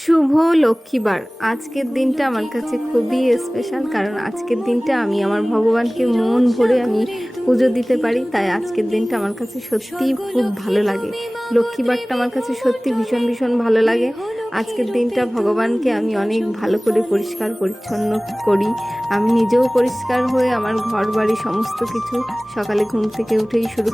শুভ লক্ষ্মীবার। আজকের দিনটা আমার কাছে খুবই স্পেশাল কারণ আজকের দিনটা আমি আমার ভগবানকে মন ভরে আমি পুজো দিতে পারি, তাই আজকের দিনটা আমার কাছে সত্যিই খুব ভালো লাগে। লক্ষ্মীবারটা আমার কাছে সত্যি ভীষণ ভীষণ ভালো লাগে। আজকের দিনটা ভগবানকে আমি অনেক ভালো করে পরিষ্কার পরিচ্ছন্ন করি। আমি নিজেও পরিষ্কার হয়ে আমার ঘর, বাড়ি সমস্ত কিছু সকালে ঘুম থেকে উঠেই শুরু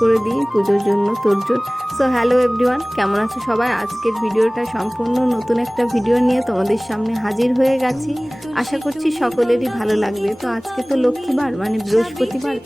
করে দিই পুজোর জন্য তোরজোর। সো হ্যালো এভরিওয়ান কেমন আছো সবাই? আজকের ভিডিওটা সম্পূর্ণ নতুন একটা ভিডিও নিয়ে তোমাদের সামনে হাজির হয়ে গেছি। আশা করছি সকলেরই ভালো লাগবে। তো আজকে তো লক্ষ্মীবার মানে বৃহস্পতিবার।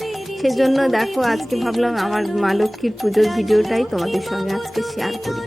সেজন্য দেখো, আজকে ভাবলাম আমার মা লক্ষ্মীর পুজোর ভিডিওটাই তোমাদের সঙ্গে আজকে শেয়ার করি।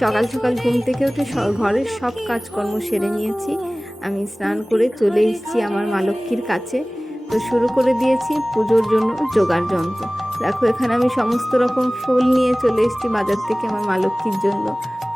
সকাল সকাল ঘুম থেকে উঠে ঘরের সব কাজকর্ম সেরে নিয়েছি। আমি স্নান করে চলে এসেছি আমার মা লক্ষ্মীর কাছে। তো শুরু করে দিয়েছি পুজোর জন্য জোগাড় যন্ত্র। দেখো, এখানে আমি সমস্ত রকম ফুল নিয়ে চলে এসেছি বাজার থেকে আমার মা লক্ষ্মীর জন্য।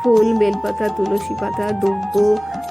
ফুল, বেলপাতা, তুলসী পাতা, দুব্ব,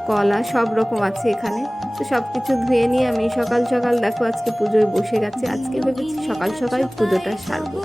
কলা, সব রকম আছে এখানে। তো সব কিছু ধুয়ে নিয়ে আমি সকাল সকাল দেখো আজকে পুজোয় বসে গেছে। আজকে ভেবেছি সকাল সকাল পুজোটা সারবো।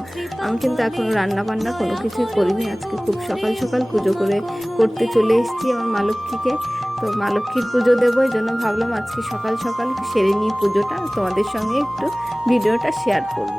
আমি কিন্তু এখনও রান্না বান্না কোনো কিছুই করিনি। আজকে খুব সকাল সকাল পুজো করে করতে চলে এসেছি আমার মা লক্ষ্মীকে। তো মা লক্ষ্মীর পুজো দেবো, এই জন্য ভাবলাম আজকে সকাল সকাল সেরে নিই পুজোটা। তোমাদের সঙ্গে একটু ভিডিওটা শেয়ার করব।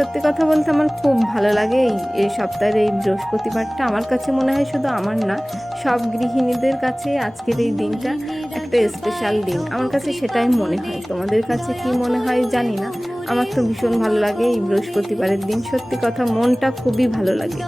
সত্যি কথা বলতে আমার খুব ভালো লাগে এই এই সপ্তাহের এই বৃহস্পতিবারটা। আমার কাছে মনে হয় শুধু আমার না, সব গৃহিণীদের কাছে আজকের এই দিনটা একটা স্পেশাল দিন। আমার কাছে সেটাই মনে হয়। তোমাদের কাছে কি মনে হয় জানি না। আমার তো ভীষণ ভালো লাগে এই বৃহস্পতিবারের দিন। সত্যি কথা, মনটা খুবই ভালো লাগে।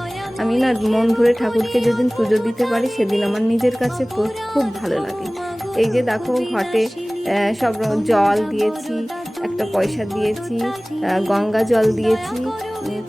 আমি না মন ভরে ঠাকুরকে যেদিন পুজো দিতে পারি, সেদিন আমার নিজের কাছে খুব ভালো লাগে। এই যে দেখো, ঘটে সব জল দিয়েছি একটা পয়সা দিয়েছি গঙ্গা জল দিয়েছি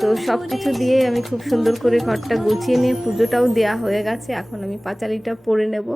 তো সব কিছু দিয়ে আমি খুব সুন্দর করে ঘরটা গুছিয়ে নিয়ে পুজোটাও দেয়া হয়ে গেছে। এখন আমি পাঁচালিটা পরে নেব।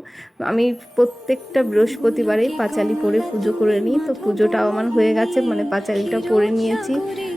আমি প্রত্যেকটা বৃহস্পতিবারেই পাঁচালি পরে পুজো করে নিই, তো পুজোটাও আমার হয়ে গেছে মানে পাঁচালিটা পরে নিয়েছি।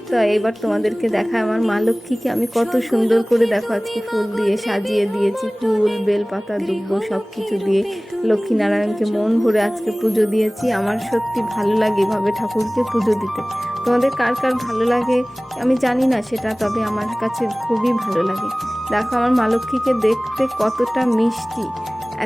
তো এবার তোমাদেরকে দেখায় আমার মা লক্ষ্মীকে। আমি কত সুন্দর করে দেখো, আজকে ফুল দিয়ে সাজিয়ে দিয়েছি, ফুল, বেলপাতা, দুব্ব সব কিছু দিয়ে। লক্ষ্মীনারায়ণকে মন ভরে আজকে পুজো দিয়েছি। আমার সত্যি ভালো লাগে এভাবে ঠাকুরকে পুজো দিতে। তোমাদের কার কার ভালো লাগে আমি জানি না সেটা তবে আমার কাছে খুবই ভালো লাগে। দেখো আমার মা লক্ষ্মীকে দেখতে কতটা মিষ্টি।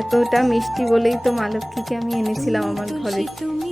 এতটা মিষ্টি বলেই তো মা লক্ষ্মীকে আমি এনেছিলাম আমার ঘরে।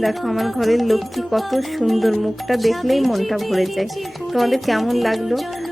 দেখো আমার ঘরের লক্ষ্মী কত সুন্দর মুখটা দেখলেই মনটা ভরে যায়। তোমাদের কেমন লাগল?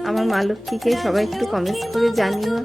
আমার মা লক্ষ্মীকে সবাই একটু কমেন্টস করে জানিও।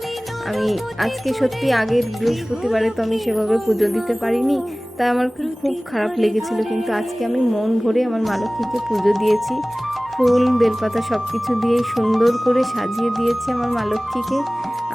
আমি আজকে সত্যি আগের বৃহস্পতিবারে তো আমি সেভাবে পুজো দিতে পারিনি। তাই আমার খুব খারাপ লেগেছিল, কিন্তু আজকে আমি মন ভরে আমার মা লক্ষ্মীকে পুজো দিয়েছি। ফুল, বেলপাতা সব কিছু দিয়ে সুন্দর করে সাজিয়ে দিয়েছি আমার মা লক্ষ্মীকে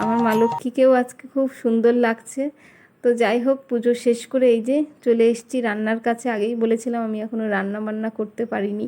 আমার মা লক্ষ্মীকেও আজকে খুব সুন্দর লাগছে। তো যাই হোক, পুজো শেষ করে এই যে চলে এসেছি রান্নার কাছে। আগেই বলেছিলাম আমি এখনও রান্না বান্না করতে পারিনি।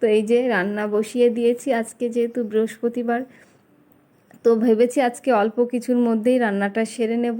তো এই যে রান্না বসিয়ে দিয়েছি আজকে যেহেতু বৃহস্পতিবার, তো ভেবেছি আজকে অল্প কিছুর মধ্যেই রান্নাটা সেরে নেব।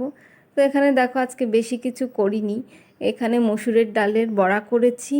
তো এখানে দেখো আজকে বেশি কিছু করিনি। এখানে মসুরের ডালের বড়া করেছি।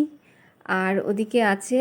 আর ওদিকে আছে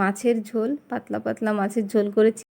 মাছের ঝোল, পাতলা পাতলা মাছের ঝোল করেছি।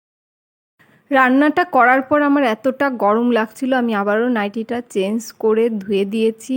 রান্নাটা করার পর আমার এতটা গরম লাগছিল, আমি আবারও নাইটিটা চেঞ্জ করে ধুয়ে দিয়েছি।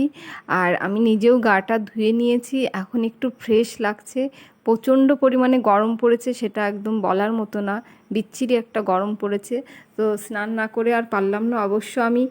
আর আমি নিজেও গাটা ধুয়ে নিয়েছি, এখন একটু ফ্রেশ লাগছে। প্রচণ্ড পরিমাণে গরম পড়েছে সেটা একদম বলার মতো না। বিচ্ছিরি একটা গরম পড়েছে। তো স্নান না করে আর পারলাম না। অবশ্য আমি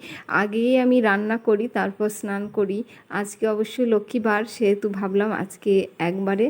আগেই আমি রান্না করি, তারপর স্নান করি। আজকে অবশ্যই লক্ষ্মীবার, সেহেতু ভাবলাম আজকে একবারে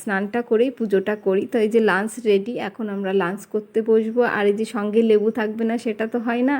স্নানটা করেই পুজোটা করি। তো এই যে লাঞ্চ রেডি এখন আমরা লাঞ্চ করতে বসবো। আর এই যে সঙ্গে লেবু থাকবে না, সেটা তো হয় না।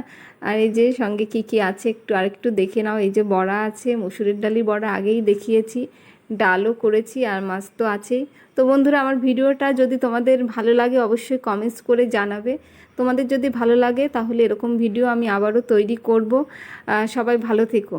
আর এই যে সঙ্গে কি কি আছে একটু আরেকটু দেখে নাও। এই যে বড়া আছে, মুসুরের ডালি বড়া আগেই দেখিয়েছি। ডালও করেছি আর মাছ তো আছেই। তো বন্ধুরা, আমার ভিডিওটা যদি তোমাদের ভালো লাগে অবশ্যই কমেন্টস করে জানাবে। তোমাদের যদি ভালো লাগে তাহলে এরকম ভিডিও আমি আবারও তৈরি করব। সবাই ভালো থেকো।